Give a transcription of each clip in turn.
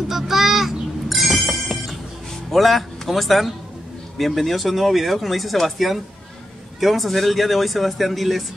mi papá. Hola, ¿cómo están? Bienvenidos a un nuevo video, como dice Sebastián. ¿Qué vamos a hacer el día de hoy, Sebastián? Diles.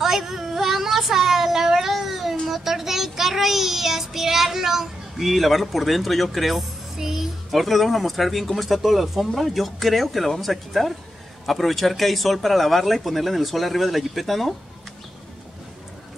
Hoy vamos a lavar el motor del carro y aspirarlo. Y lavarlo por dentro, yo creo. Sí. Ahorita les vamos a mostrar bien cómo está toda la alfombra. Yo creo que la vamos a quitar. Aprovechar que hay sol para lavarla y ponerla en el sol arriba de la jipeta, ¿no?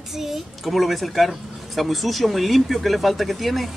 Sí. ¿Cómo lo ves el carro? Está muy sucio, muy limpio. ¿Qué le falta que tiene?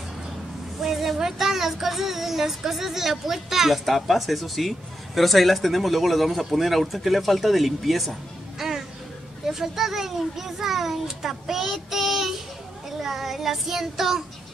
Faltan las cosas, las cosas de la puerta. Las tapas, eso sí. Pero si ahí las tenemos, luego las vamos a poner. Ahorita, ¿qué le falta de limpieza? Ah, le falta de limpieza el tapete, el, el asiento.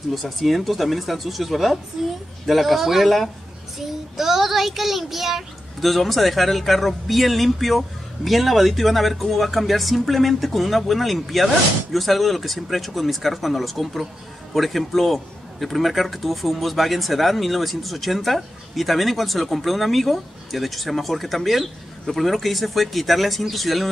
Los asientos también están sucios, ¿verdad? Sí. De la todo. cajuela. Sí, todo hay que limpiar. Entonces vamos a dejar el carro bien limpio, bien lavadito y van a ver cómo va a cambiar simplemente con una buena limpiada. Yo es algo de lo que siempre he hecho con mis carros cuando los compro. Por ejemplo, el primer carro que tuvo fue un Volkswagen Sedan 1980 y también en cuanto se lo compré a un amigo, que de hecho se llama Jorge también, lo primero que hice fue quitarle asientos y darle un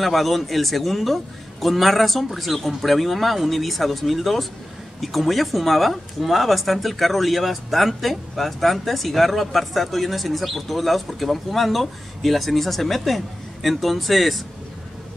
lavadón. El segundo, con más razón, porque se lo compré a mi mamá, un Ibiza 2002. Y como ella fumaba, fumaba bastante, el carro olía bastante, bastante cigarro, aparte estaba todo lleno de ceniza por todos lados porque van fumando y la ceniza se mete. Entonces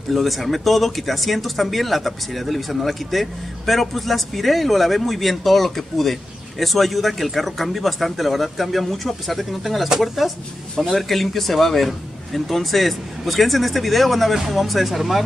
lo desarmé todo, quité asientos también, la tapicería del Ibiza no la quité, pero pues la aspiré y lo lavé muy bien todo lo que pude. Eso ayuda a que el carro cambie bastante, la verdad cambia mucho, a pesar de que no tenga las puertas, van a ver qué limpio se va a ver. Entonces, pues quédense en este video, van a ver cómo vamos a desarmar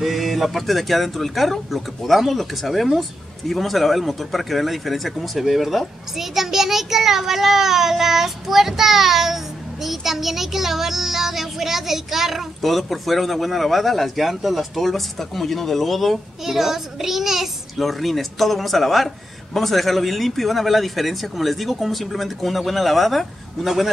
eh, la parte de aquí adentro del carro, lo que podamos, lo que sabemos, y vamos a lavar el motor para que vean la diferencia, cómo se ve, ¿verdad? Sí, también hay que lavar la- las puertas y también hay que lavar lo de afuera del carro. Todo por fuera, una buena lavada, las llantas, las tolvas, está como lleno de lodo. Y ¿verdad? los rines. los rines, todo vamos a lavar, vamos a dejarlo bien limpio y van a ver la diferencia, como les digo, como simplemente con una buena lavada, una buena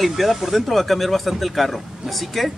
limpiada por dentro va a cambiar bastante el carro. Así que,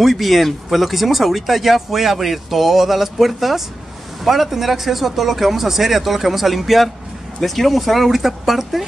muy bien, pues lo que hicimos ahorita ya fue abrir todas las puertas para tener acceso a todo lo que vamos a hacer y a todo lo que vamos a limpiar. Les quiero mostrar ahorita parte,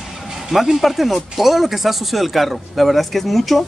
más bien parte no, todo lo que está sucio del carro. La verdad es que es mucho.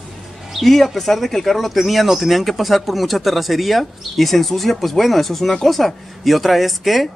Y a pesar de que el carro lo tenía, no tenían que pasar por mucha terracería y se ensucia, pues bueno, eso es una cosa. Y otra es que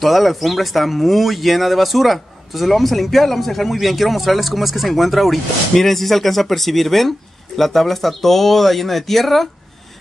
toda la alfombra está muy llena de basura. Entonces lo vamos a limpiar, lo vamos a dejar muy bien. Quiero mostrarles cómo es que se encuentra ahorita. Miren si se alcanza a percibir, ven. La tabla está toda llena de tierra.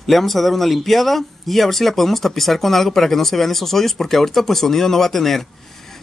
Le vamos a dar una limpiada y a ver si la podemos tapizar con algo para que no se vean esos hoyos porque ahorita pues sonido no va a tener.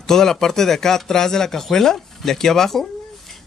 Toda la parte de acá atrás de la cajuela, de aquí abajo,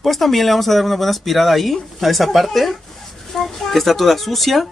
pues también le vamos a dar una buena aspirada ahí, a esa parte que está toda sucia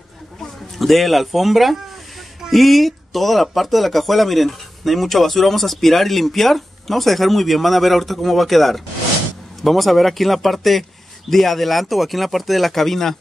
de la alfombra y toda la parte de la cajuela, miren, hay mucha basura, vamos a aspirar y limpiar. Vamos a dejar muy bien, van a ver ahorita cómo va a quedar. Vamos a ver aquí en la parte de adelanto o aquí en la parte de la cabina.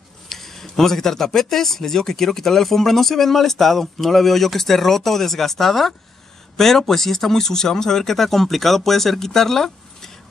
Vamos a quitar tapetes, les digo que quiero quitar la alfombra, no se ve en mal estado, no la veo yo que esté rota o desgastada, pero pues sí está muy sucia, vamos a ver qué tan complicado puede ser quitarla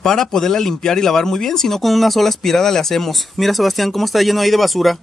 para poderla limpiar y lavar muy bien, si no con una sola aspirada le hacemos. Mira Sebastián cómo está lleno ahí de basura.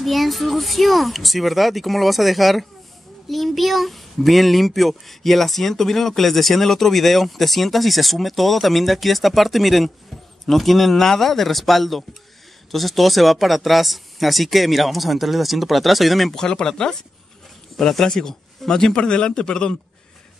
Bien sucio. Sí, ¿verdad? ¿Y cómo lo vas a dejar? Limpio. Bien limpio. Y el asiento, miren lo que les decía en el otro video. Te sientas y se sume todo también de aquí de esta parte, miren. No tiene nada de respaldo. Entonces todo se va para atrás. Así que, mira, vamos a aventarle el asiento para atrás. Ayúdame a empujarlo para atrás. Para atrás, hijo. Más bien para adelante, perdón.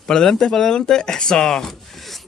Para adelante, para adelante. Eso.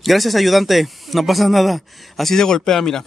Gracias, ayudante. No pasa nada. Así se golpea, mira.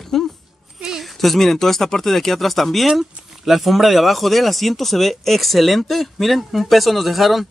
Entonces, miren, toda esta parte de aquí atrás también. La alfombra de abajo del asiento se ve excelente. Miren, un peso nos dejaron.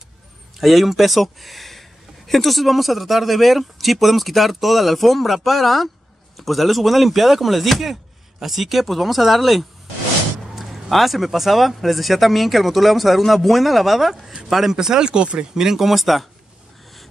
Ahí hay un peso. Entonces vamos a tratar de ver si podemos quitar toda la alfombra para pues darle su buena limpiada, como les dije. Así que pues vamos a darle. Ah, se me pasaba. Les decía también que al motor le vamos a dar una buena lavada para empezar el cofre. Miren cómo está.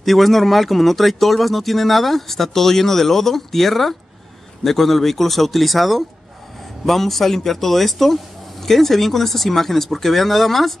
Digo, es normal, como no trae tolvas, no tiene nada. Está todo lleno de lodo, tierra, de cuando el vehículo se ha utilizado. Vamos a limpiar todo esto. Quédense bien con estas imágenes porque vean nada más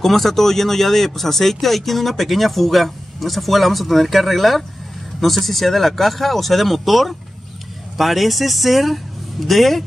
cómo está todo lleno ya de pues, aceite. Ahí tiene una pequeña fuga. Esa fuga la vamos a tener que arreglar. No sé si sea de la caja o sea de motor. Parece ser de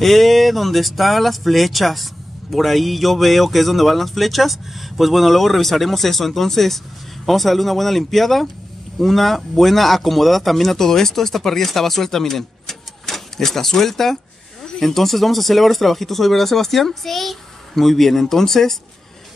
eh, donde están las flechas. por ahí yo veo que es donde van las flechas, pues bueno, luego revisaremos eso. Entonces, vamos a darle una buena limpiada, una buena acomodada también a todo esto. Esta parrilla estaba suelta, miren. Está suelta. Entonces vamos a hacerle varios trabajitos hoy, ¿verdad, Sebastián? Sí. Muy bien, entonces,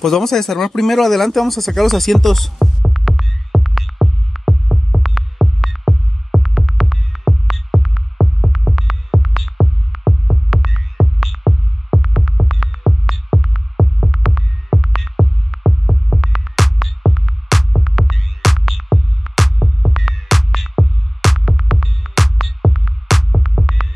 pues vamos a desarmar primero. Adelante, vamos a sacar los asientos.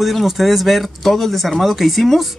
Pudieron ustedes ver todo el desarmado que hicimos.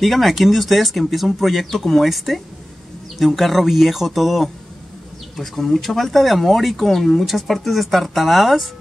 Dígame a quién de ustedes que empieza un proyecto como este, de un carro viejo, todo, pues con mucha falta de amor y con muchas partes destartaladas,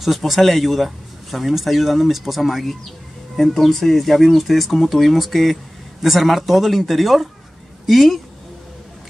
su esposa le ayuda. Pues a mí me está ayudando mi esposa Maggie. Entonces ya vieron ustedes cómo tuvimos que desarmar todo el interior y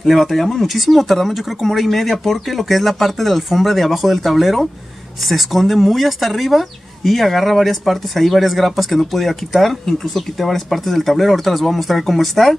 le batallamos muchísimo, tardamos yo creo como hora y media porque lo que es la parte de la alfombra de abajo del tablero se esconde muy hasta arriba y agarra varias partes ahí, varias grapas que no podía quitar. Incluso quité varias partes del tablero. Ahorita les voy a mostrar cómo está.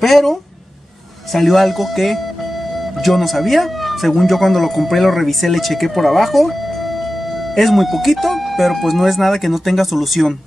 Pero salió algo que yo no sabía. Según yo cuando lo compré lo revisé, le chequé por abajo. Es muy poquito, pero pues no es nada que no tenga solución.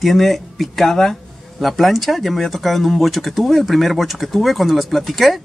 Tiene picada la plancha. Ya me había tocado en un bocho que tuve, el primer bocho que tuve cuando las platiqué.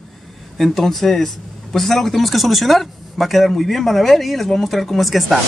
Entonces, pues es algo que tenemos que solucionar. Va a quedar muy bien, van a ver y les voy a mostrar cómo es que está.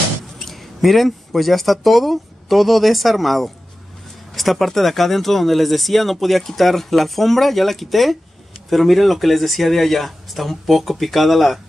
Miren, pues ya está todo, todo desarmado. Esta parte de acá adentro donde les decía no podía quitar la alfombra, ya la quité. Pero miren lo que les decía de allá. Está un poco picada la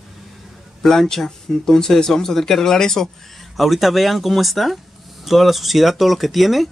plancha. Entonces vamos a tener que arreglar eso. Ahorita vean cómo está. Toda la suciedad, todo lo que tiene.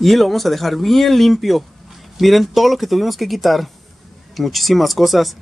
Y lo vamos a dejar bien limpio. Miren todo lo que tuvimos que quitar. Muchísimas cosas.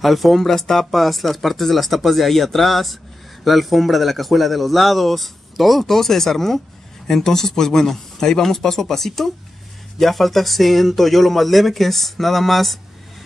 Alfombras, tapas, las partes de las tapas de ahí atrás. La alfombra de la cajuela de los lados todo, todo se desarmó. Entonces, pues bueno, ahí vamos paso a pasito. Ya falta, siento yo, lo más leve, que es nada más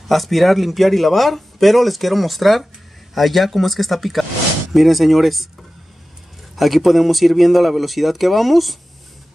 aspirar, limpiar y lavar. Pero les quiero mostrar allá cómo es que está picado. Miren, señores, aquí podemos ir viendo la velocidad que vamos.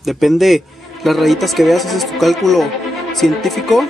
Depende las rayitas que veas, ese es tu cálculo científico.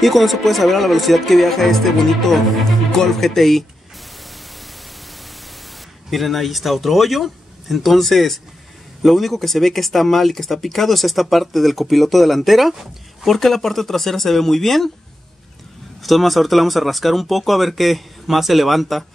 Y con eso puedes saber a la velocidad que viaja este bonito Golf GTI. Miren, ahí está otro hoyo. Entonces, lo único que se ve que está mal y que está picado es esta parte del copiloto delantera, porque la parte trasera se ve muy bien. Entonces más ahorita le vamos a rascar un poco a ver qué más se levanta.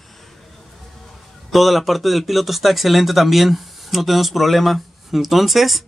Toda la parte del piloto está excelente también, no tenemos problema. Entonces,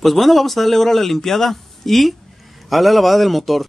pues bueno, vamos a darle ahora la limpiada y a la lavada del motor.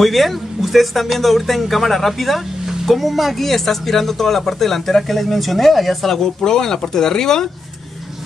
Muy bien, ustedes están viendo ahorita en cámara rápida cómo Maggie está aspirando toda la parte delantera que les mencioné. Allá está la GoPro en la parte de arriba.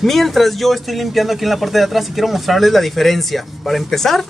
Mientras yo estoy limpiando aquí en la parte de atrás y quiero mostrarles la diferencia. Para empezar,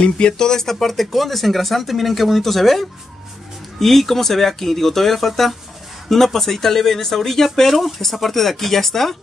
limpié toda esta parte con desengrasante. Miren qué bonito se ve. Y cómo se ve aquí. Digo, todavía falta una pasadita leve en esta orilla, pero esta parte de aquí ya está.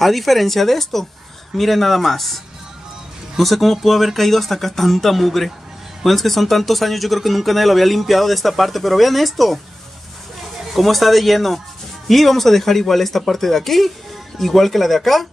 A diferencia de esto, miren nada más. No sé cómo pudo haber caído hasta acá tanta mugre. Bueno, es que son tantos años, yo creo que nunca nadie lo había limpiado de esta parte, pero vean esto. Cómo está de lleno. Y vamos a dejar igual esta parte de aquí, igual que la de acá.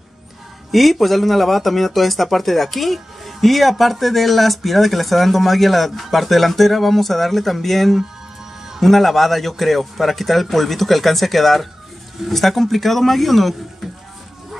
Y pues darle una lavada también a toda esta parte de aquí. Y aparte de la aspirada que le está dando Maggie a la parte delantera, vamos a darle también una lavada, yo creo, para quitar el polvito que alcance a quedar. ¿Está complicado, Maggie, o no?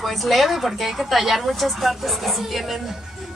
Pues leve, porque hay que tallar muchas partes que sí tienen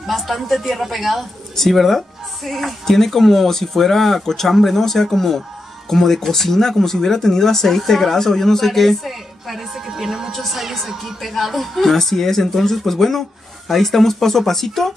bastante tierra pegada. Sí, ¿verdad? Sí. Tiene como si fuera cochambre, ¿no? O sea, como, como de cocina, como si hubiera tenido aceite, grasa o yo no sé qué. Parece que tiene muchos años aquí pegado. Así es, entonces, pues bueno, ahí estamos paso a pasito.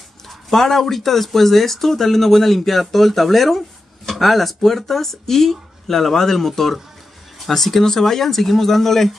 Para ahorita, después de esto, darle una buena limpiada a todo el tablero, a las puertas y la lavada del motor. Así que no se vayan, seguimos dándole.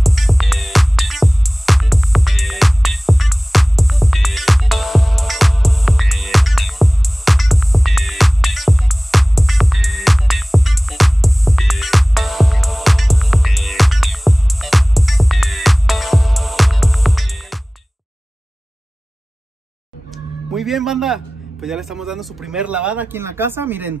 Ya le estamos dando su primer lavada aquí en la casa. Miren,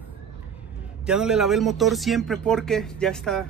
ya no le lavé el motor siempre porque ya está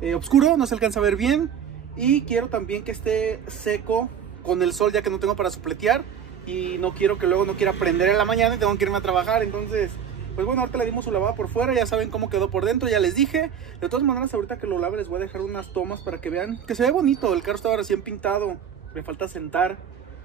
eh, oscuro, no se alcanza a ver bien. Y quiero también que esté seco con el sol ya que no tengo para supletear. Y no quiero que luego no quiera prender en la mañana y tengo que irme a trabajar. Entonces, pues bueno, ahorita le dimos su lavada por fuera. Ya saben cómo quedó por dentro, ya les dije. De todas maneras, ahorita que lo lave les voy a dejar unas tomas para que vean que se ve bonito. El carro estaba recién pintado. Me falta sentar.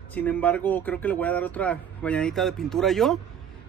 Sin embargo, creo que le voy a dar otra bañadita de pintura yo.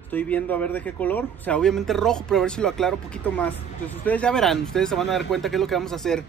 Estoy viendo a ver de qué color. O sea, obviamente rojo, pero a ver si lo aclaro un poquito más. Entonces ustedes ya verán, ustedes se van a dar cuenta qué es lo que vamos a hacer.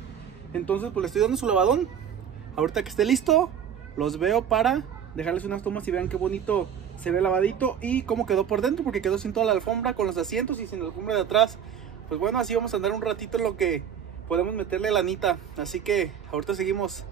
Entonces, pues le estoy dando su lavadón. Ahorita que esté listo, los veo para dejarles unas tomas y vean qué bonito se ve lavadito y cómo quedó por dentro, porque quedó sin toda la alfombra, con los asientos y sin la alfombra de atrás. Pues bueno, así vamos a andar un ratito en lo que podemos meterle la anita. Así que ahorita seguimos.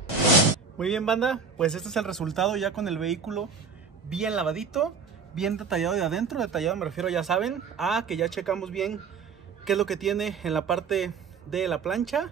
Muy bien banda, pues este es el resultado ya con el vehículo bien lavadito, bien detallado de adentro, detallado me refiero ya saben, a que ya checamos bien qué es lo que tiene en la parte de la plancha,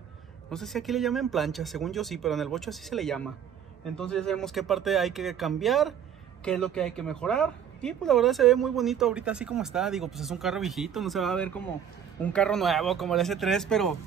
no sé si aquí le llaman plancha, según yo sí, pero en el bocho así se le llama, entonces ya sabemos qué parte hay que cambiar, qué es lo que hay que mejorar, y pues la verdad se ve muy bonito ahorita así como está, digo pues es un carro viejito, no se va a ver como un carro nuevo como el S3, pero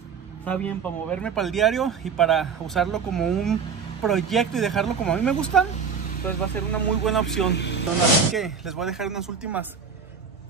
está bien para moverme para el diario y para usarlo como un proyecto y dejarlo como a mí me gustan, entonces va a ser una muy buena opción. Así que les voy a dejar unas últimas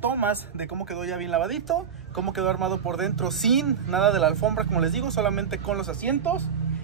tomas de cómo quedó ya bien lavadito, cómo quedó armado por dentro sin nada de la alfombra, como les digo, solamente con los asientos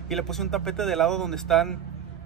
y le puse un tapete del lado donde están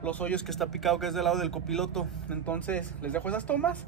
los hoyos que está picado, que es del lado del copiloto. Entonces les dejo esas tomas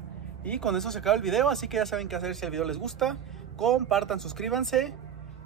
y con eso se acaba el video, así que ya saben qué hacer si el video les gusta. Compartan, suscríbanse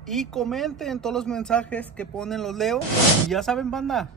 y comenten todos los mensajes que ponen, los leo. Y ya saben, banda,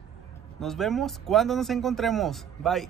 nos vemos cuando nos encontremos. Bye.